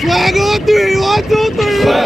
Swag on three, one, two, three. Swag.